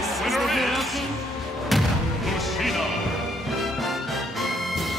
The